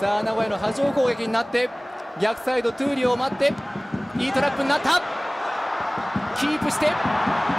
さあ名古屋の波状攻撃になって逆サイド闘莉王を待っていいトラップになった。キープして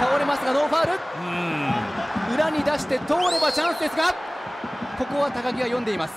倒れますがノーファール。裏に出して通ればチャンスですがここは高木が読んでいます。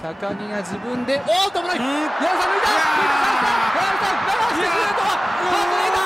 高木が自分でおおともない、うん、柳さん抜いた。抜いた。柳さん流してシュート。外れた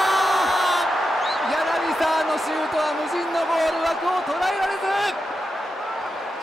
柳さんのシュートは無人のボール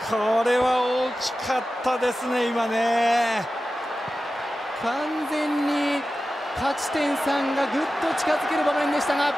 これは大きかったですね今ね。完全に勝ち点3がぐっと近づける場面でしたが。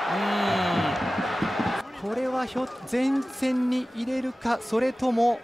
これはひょ前線に入れるかそれとも。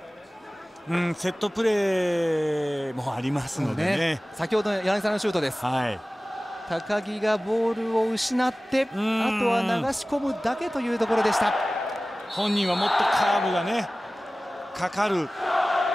うん、セットプレーもありますのでね、ね、先ほどの柳さんのシュートです、はい、高木がボールを失ってあとは流し込むだけというところでした。本人はもっとカーブがねかかる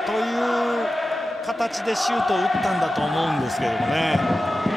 という形でシュートを打ったんだと思うんですけどもね。